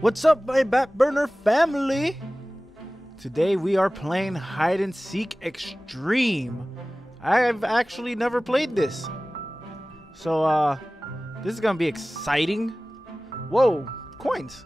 What's up, my Backburner family? Today we are playing Hide and Seek Extreme. I've actually never played this. So, uh, this is gonna be exciting. Whoa, coins.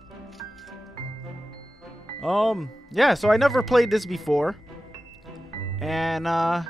Um, yeah, so I never played this before. And, uh,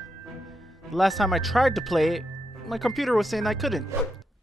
the last time I tried to play it, my computer was saying I couldn't.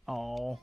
Oh.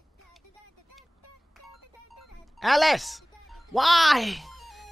Alice! Why?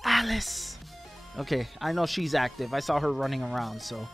Alice. Okay, I know she's active. I saw her running around, so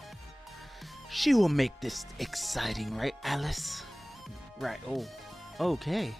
she will make this exciting, right, Alice? Right. Oh, okay.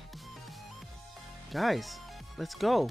Guys, let's go.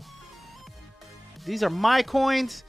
These are my coins.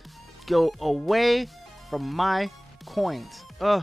Go away from my coins. Uh,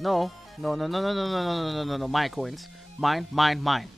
no, no, no, no, no, no, no, no, no, no, no, my coins. Mine, mine, mine.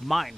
Mine.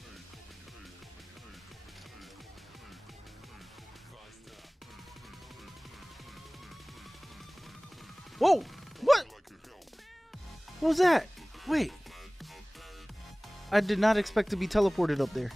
Whoa! What? What was that? Wait. I did not expect to be teleported up there.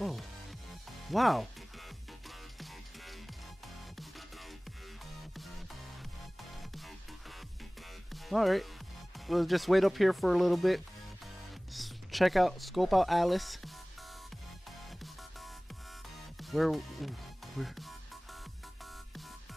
Oh. Wow. Alright. We'll just wait up here for a little bit. Check out, scope out Alice. Where, where?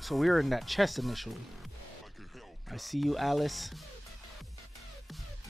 So we were in that chest initially. I see you, Alice.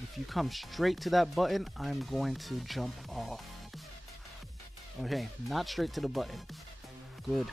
If you come straight to that button, I'm going to jump off. Okay, not straight to the button. Good.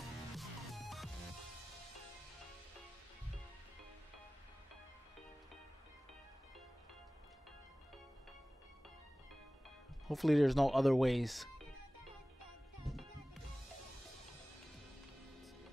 Hopefully there's no other ways.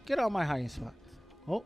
Get out my hiding spot. Oh.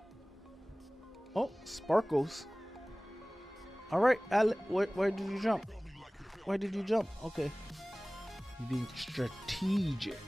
Oh, sparkles. All right, Ale where, where did you jump? Where did you jump? Okay. You're being strategic.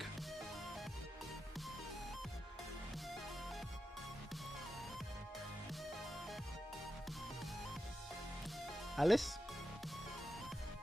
Alice?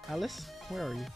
Alice, where are you?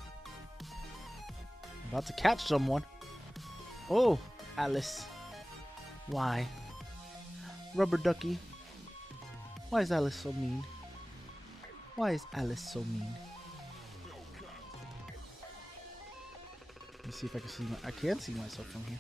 About to catch someone. Oh, Alice. Why? Rubber ducky. Why is Alice so mean? Why is Alice so mean? Let me see if I can see my, I can see myself from here.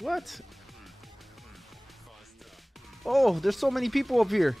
What? Oh, there's so many people up here.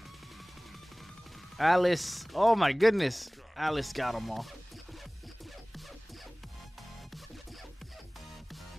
Alice. Oh my goodness. Alice got them all.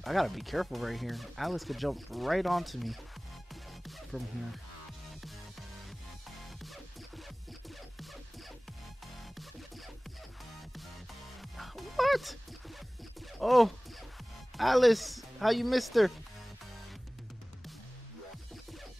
I gotta be careful right here. Alice could jump right onto me from here. What? Oh, Alice, how you missed her?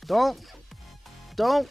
Don't, don't.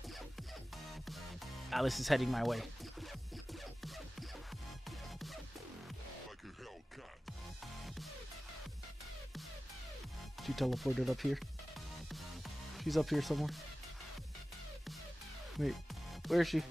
Alice is heading my way. Teleported up here. She's up here somewhere. Wait, where is she?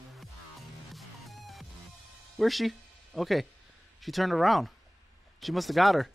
Where's she? Okay, she turned around. She must have got her.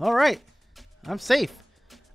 All right, I'm safe.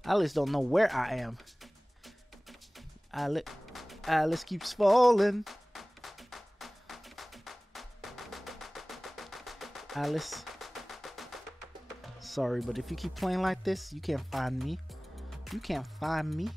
Alice don't know where I am. Alice, Alice keeps falling. Alice. Sorry, but if you keep playing like this, you can't find me. You can't find me.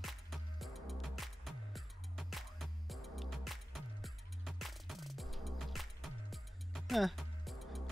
Eh.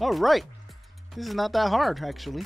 All right. This is not that hard, actually.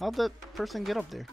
How'd that person get up there?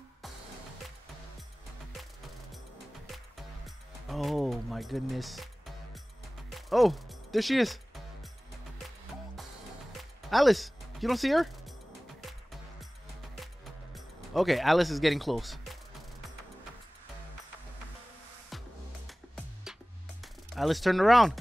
Oh my goodness. Oh, there she is. Alice, you don't see her? Okay, Alice is getting close. Alice turned around.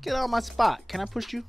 Get out of my spot. Can I push you?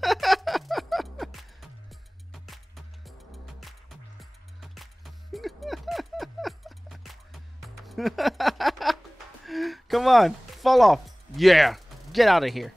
Come on, fall off. Yeah, get out of here.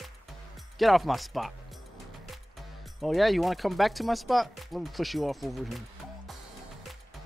Get off my spot. Oh yeah, you want to come back to my spot? Let me push you off over here.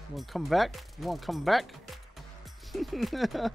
You want to come back? You want to come back?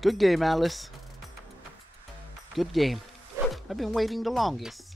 Good game, Alice. Good game. I've been waiting the longest.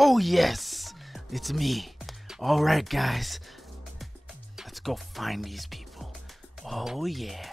Oh, yes! It's me. All right, guys. Let's go find these people. Oh, yeah.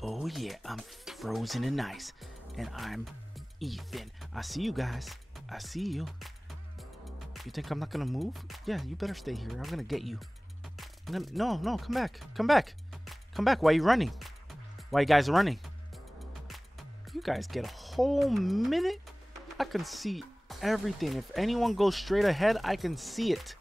Oh, yeah. I'm frozen in ice. And I'm Ethan. I see you guys. I see you. You think I'm not gonna move? Yeah, you better stay here. I'm gonna get you. Gonna, no, no, come back. Come back. Come back. Why are you running? Why you guys running? You guys get a whole minute? I can see everything. If anyone goes straight ahead, I can see it.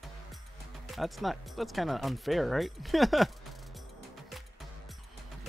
That's not, that's kind of unfair, right?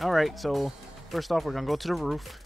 All right, so first off, we're gonna go to the roof.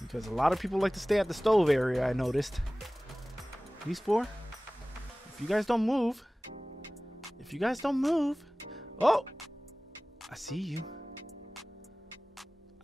Because a lot of people like to stay at the stove area, I noticed. These four, if you guys don't move, if you guys don't move, oh, I see you.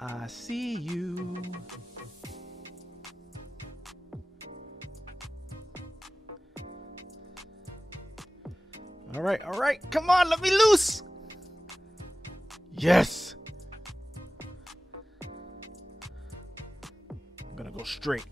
I see you. All right, all right. Come on, let me loose. Yes. I'm gonna go straight.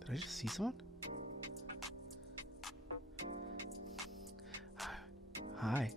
Did I just see someone? Hi.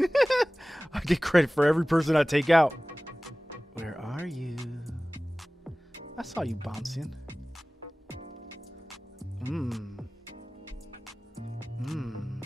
I get credit for every person I take out. Saw you bouncing. Mmm. Mmm.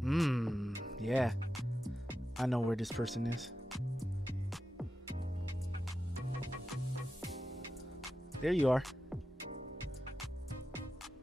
Mmm. Yeah. I know where this person is. There you are.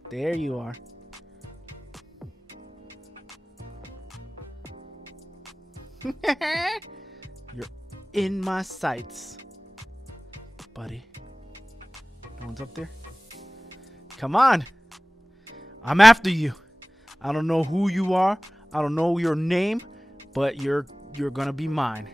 There you are. You're in my sights, buddy. One's up there? Come on. I'm after you. I don't know who you are. I don't know your name, but you're you're gonna be mine.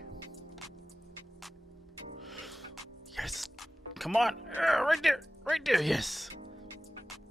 Yes. Come on. Uh, right there. Right there. Yes.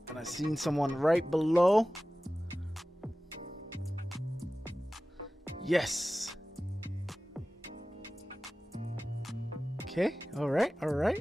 And I seen someone right below. Yes. Okay. All right. All right.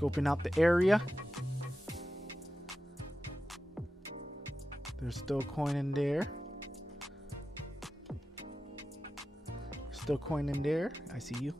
Scoping out the area. There's still coin in there. Still coin in there. I see you.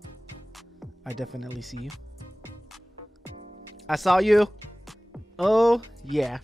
I definitely see you. I saw you. Oh, yeah.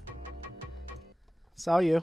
Saw you.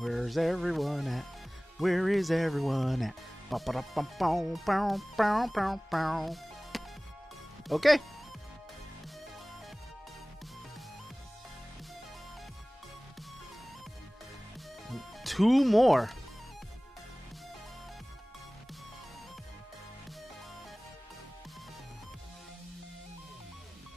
Where's everyone at? Where is everyone at? Okay. Two more.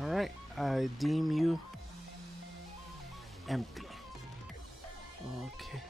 All right, I deem you empty. Okay.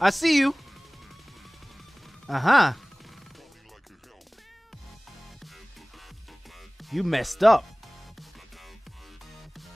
I see you. Uh huh. You messed up.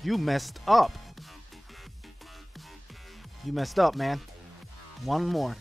You messed up. You messed up, man. One more.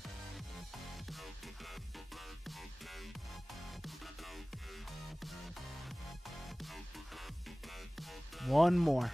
One more.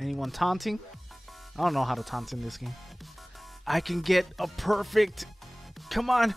Anyone taunting? I don't know how to taunt in this game. I can get a perfect. Come on.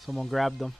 Someone grabbed them.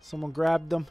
Someone grabbed them.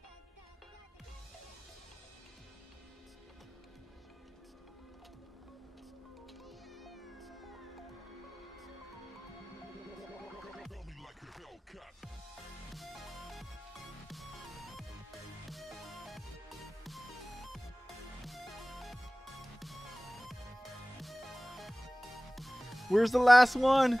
Where's the last one?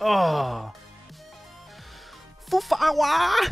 Oh. Fufawa!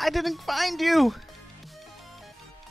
I didn't find you!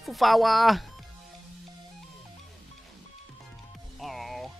Fufawa! Oh.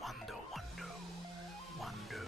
Wando, Wando, Wando,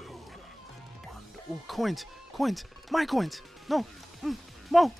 Wando. Oh, coins, coins, my coins. No, mm, Mo,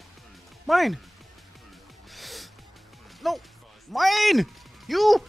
mine. No, mine. You.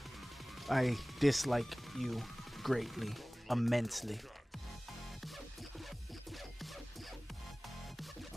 I dislike you greatly, immensely.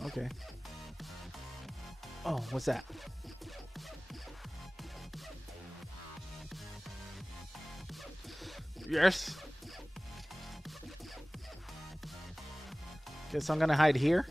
Okay. Oh, what's that? Yes. Guess I'm gonna hide here.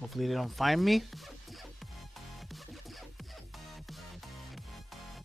Hopefully they don't find me.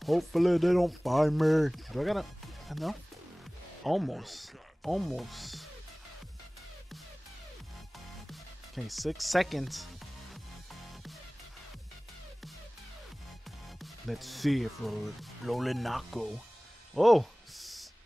Hopefully they don't find me. Do I gotta? I know. Almost. Almost. Okay, six seconds. Let's see if Lolanoko. Oh,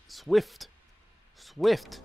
Swift. Swift.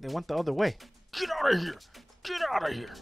They went the other way. Get out of here. Get out of here.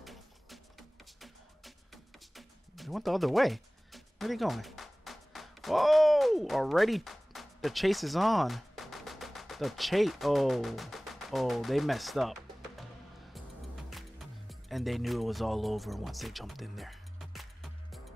They went the other way. Where are they going? Oh, already the chase is on. The chase. Oh, oh, they messed up. And they knew it was all over once they jumped in there.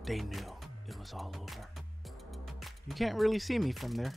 They knew it was all over. You can't really see me from there.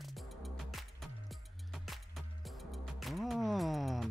Oh,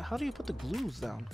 how do you put the glues down?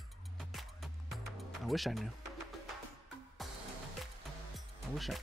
I wish I knew. I wish I,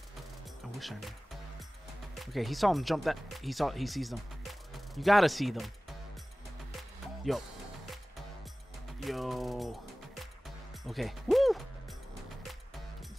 I wish I knew. Okay, he saw him jump that. He saw. He sees them. You gotta see them. Yo. Yo. Okay. Woo.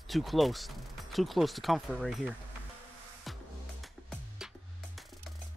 too close. Too close to comfort right here.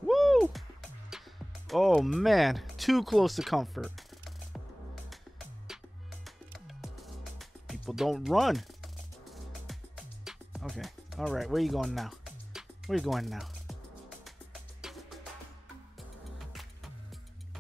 Woo. Oh man, too close to comfort. People don't run. Okay. All right. Where you going now? Where you going now?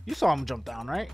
You saw him jump down, right?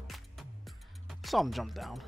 Saw him jump down.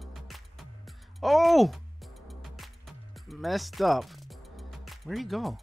Oh! Messed up. Where'd he go?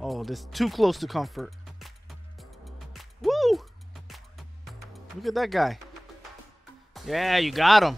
Oh, this too close to comfort. Woo! Look at that guy. Yeah, you got him.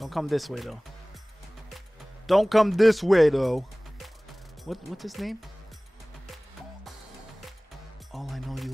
Don't come this way though. Don't come this way though. What what's his name?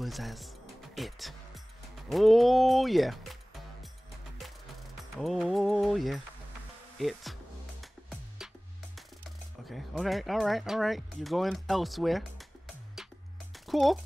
Is as it. Oh yeah. Oh yeah. It. Okay. Okay. All right. All right. You're going elsewhere. Cool.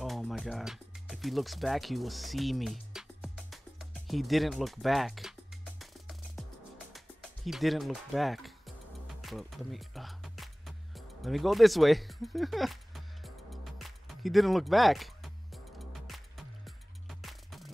Oh my god. If he looks back, he will see me. He didn't look back. He didn't look back. But let me. Uh. Let me go this way. he didn't look back.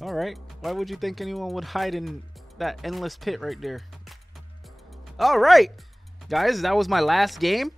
All right. Why would you think anyone would hide in that endless pit right there? All right. Guys, that was my last game.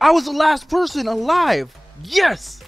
I was the last person alive. Yes.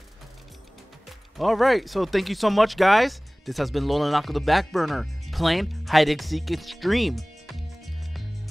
All right. So thank you so much, guys. This has been Lolanoko the Backburner playing Hide and Seek Extreme.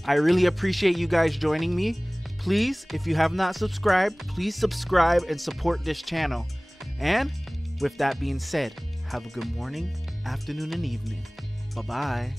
I really appreciate you guys joining me please, if you have not subscribed, please subscribe and support this channel. And with that being said, have a good morning, afternoon, and evening. Bye bye.